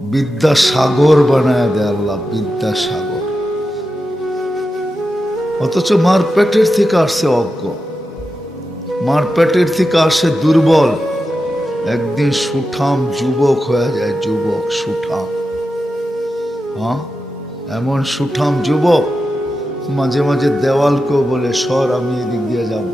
বিদ্যাসাগর বানায় দেয় আল্লাহ, বিদ্যাসাগর। অথচ মার পেটের থেকে আসছে অজ্ঞ। মার পেটের থেকে আসে দুর্বল। একদিন সুঠাম যুবক হয়ে যায়, যুবক সুঠাম। হ্যাঁ? এমন সুঠাম যুবক, মাঝে মাঝে দেওয়ালকেও বলে, সর, আমি এদিক দিয়ে যাব।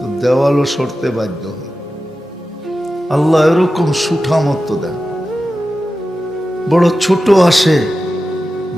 তো দেওয়ালও সরতে বাধ্য হয় আল্লাহ এরকম সুঠামত্ব দেন। বড় ছোট আসে,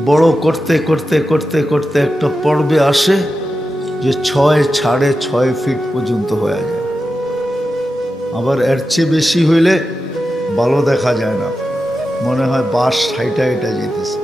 বড় করতে করতে করতে করতে একটা পর্বে আসে যে ছয় ছাড়ে ছয় ফিট পর্যন্ত হয়ে যায়। আবার এর চেয়ে বেশি হইলে ভালো দেখা যায় না। মনে হয় বাস হাইটা হাইটা যেতেছে।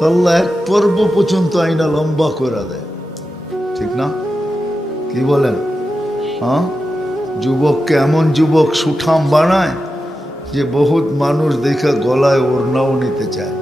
তাল্লা এক পর্ব পর্যন্ত আইনা লম্বা করে দেয়। ঠিক না? কি বলেন? হ্যাঁ যুবককে এমন যুবক সুঠাম বানায় যে বহুত মানুষ দেখে গলায় ওড়নাও নিতে চায়।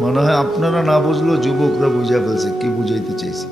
মনে হয় আপনারা না বুঝলেও যুবকরা বুঝা ফেলছে, কি বুঝাইতে চাইছি।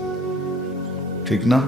ঠিক না?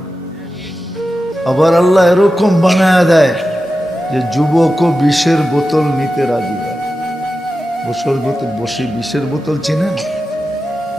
আবার আল্লাহ এরকম বানায় দেয় যে যুবকও বিষের বোতল নিতে রাজি হয়। বসর বোতল বসে বিষের বোতল চিনেন?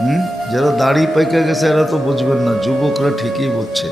হুম? যারা দাড়ি পাইকা গেছে, এরা তো বুঝবেন না, যুবকরা ঠিকই বুঝছে।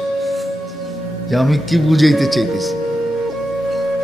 যে আমি কি বুঝাইতে চাইতেছি?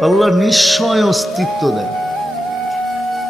আল্লাহ নিশ্চয় অস্তিত্ব দেন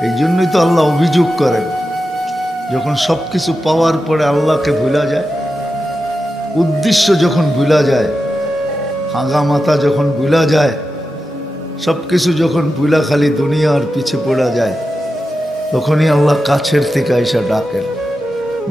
এই জন্যই তো আল্লাহ অভিযোগ করেন, যখন সব কিছু পাওয়ার পরে আল্লাহকে ভুলা যায়, উদ্দেশ্য যখন ভুলা যায় হাগা মাথা যখন ভুলা যায় সব কিছু যখন ভুলা খালি দুনিয়ার পিছে পড়া যায়, তখনই আল্লাহ কাছের থেকে আইসা ডাকেন,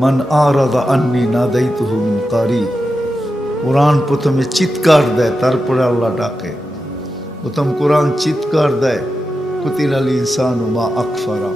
মান আরাদা আন্নি না দায়িত্ব হুম কারি। কোরআন প্রথমে চিৎকার দেয়, তারপরে আল্লাহ ডাকে। প্রথম কোরআন চিৎকার দেয়, কুতিল আলী ইনসান মা আকফারা।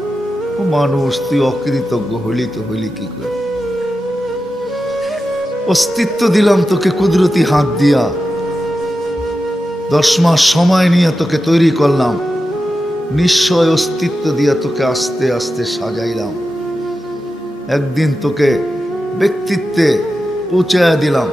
ও মানুষ, তুই অকৃতজ্ঞ হইলি তো হইলি কি করে? অস্তিত্ব দিলাম তোকে কুদরতি হাত দিয়া। দশ মাস সময় নিয়ে তোকে তৈরি করলাম। নিশ্চয় অস্তিত্ব দিয়া তোকে আস্তে আস্তে সাজাইলাম। একদিন তোকে ব্যক্তিত্বে পৌঁছায়া দিলাম।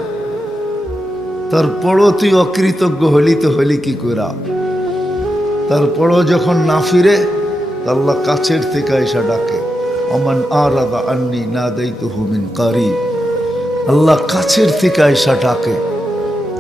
তারপরও তুই অকৃতজ্ঞ হলি তো হলি কি করা তারপরও যখন না ফিরে আল্লাহ কাছের থেকে এসা ডাকে, অমান আরাদা আন্নি না দেই তো হুমিন কারি। আল্লাহ কাছের থেকে এসা ডাকে,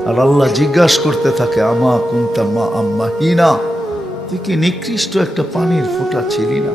আর আল্লাহ জিজ্ঞাসা করতে থাকে, আমা কুন্তা মা আম্মা হিনা? তুই কি নিকৃষ্ট একটা পানির ফোঁটা ছিলি না?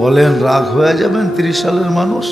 বলেন, রাগ হয়ে যাবেন ত্রিশ সালের মানুষ?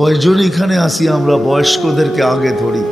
কয়জন এখানে আসি আমরা বয়স্কদেরকে আগে ধরি?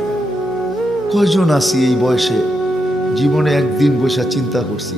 কয়জন আসি এই বয়সে? জীবনে একদিন বসে চিন্তা করছি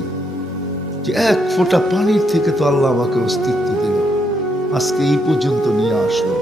যে এক ফোঁটা পানির থেকে তো আল্লাহ আমাকে অস্তিত্ব দিল। আজকে এই পর্যন্ত নিয়ে আসলো।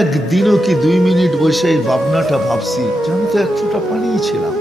একদিনও কি দুই মিনিট বসে এই ভাবনাটা ভাবছি? যে আমি তো এক ফোঁটা পানিই ছিলাম।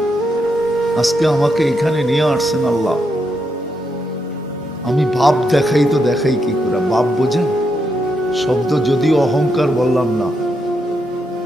আজকে আমাকে এখানে নিয়ে আসছেন আল্লাহ। আমি ভাব দেখাই তো দেখাই কি করে? ভাব বোঝেন? শব্দ যদিও অহংকার বললাম না।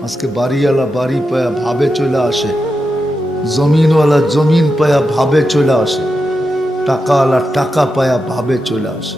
আজকে বাড়িওয়ালা বাড়ি পায়া ভাবে চলে আসে। জমিনওয়ালা জমিন পায়া ভাবে চলে আসে। টাকাওয়ালা টাকা পায়া ভাবে চলে আসে।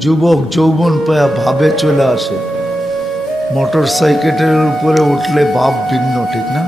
যুবক যৌবন পায়া ভাবে চলে আসে। মোটর সাইকেলের উপরে উঠলে ভাব ভিন্ন, ঠিক না?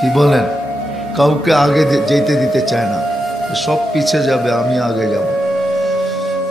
কি বলেন? কাউকে আগে যেতে দিতে চায় না। সব পিছে যাবে, আমি আগে যাব।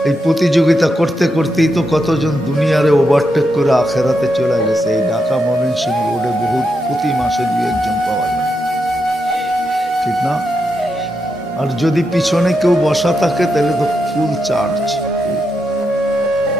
এই প্রতিযোগিতা করতে করতেই তো কতজন দুনিয়ারে ওভারটেক করে আখেরাতে চলে গেছে। এই ঢাকা ময়মনসিংহ রোডে বহু প্রতি মাসে দুই একজন পাওয়া যায়। ঠিক না? আর যদি পিছনে কেউ বসা থাকে, তাহলে তো ফুল চার্জ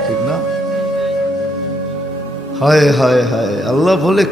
ঠিক না? হায় হায় হায়, আল্লাহ বলে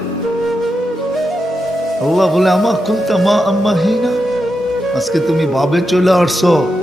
আল্লাহ বলে, আমার কোনটা মা আম্মা হিনা? আজকে তুমি বাবে চলে আসছো।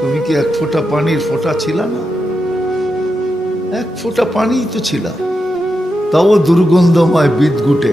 তুমি কি এক ফোঁটা পানির ফোঁটা ছিল না? এক ফোঁটা পানি তো ছিল। তাও দুর্গন্ধময় বিদগুটে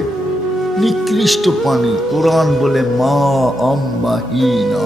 নিকৃষ্ট পানি, কোরআন বলে মা আম্মা হিনা।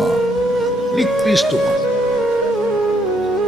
নিকৃষ্ট পানি।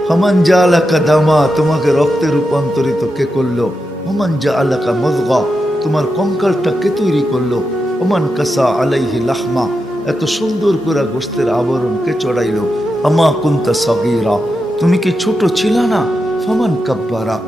হমান যা আলাকা দামা, তোমাকে রক্তে রূপান্তরিত কে করল? হমান যা আলাকা মজগা, তোমার কঙ্কালটা কে তৈরি করল? ওমান কাসা আলাইহি লাহমা এত সুন্দর করে গোস্তের আবরণ কে চড়াইলো। আমা কুন্তা সগিরা, তুমি কি ছোট ছিল না? ফমান কাব্বারা